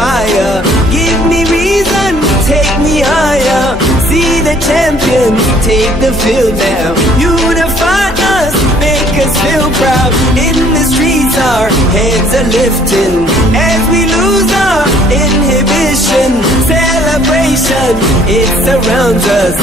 fire. Give me reason, take me higher. See the champion, take the field now. Unify us, make us feel proud. In the streets, our heads are lifting as we lose our inhibition. Celebration, it surrounds us.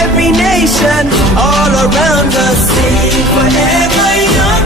Every nation, all around us. Sing forever young,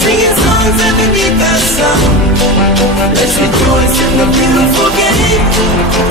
singing songs underneath the sun. In the beautiful game.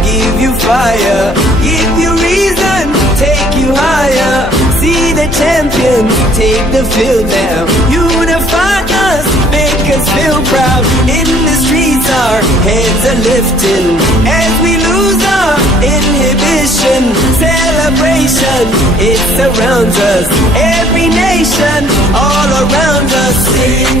Fire, give you reason, take you higher. See the champion, take the field now. Unify us, make us feel proud. In the streets, our heads are lifting as we lose our inhibition. Celebration, it surrounds us. Every nation, all around us. Sing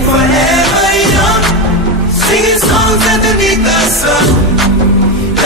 forever young. Singing songs underneath the sun.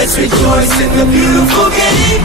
Let's rejoice in the beautiful game.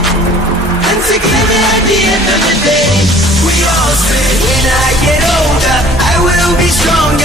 And together at the end of the day, we all say, when I get older, I will be stronger.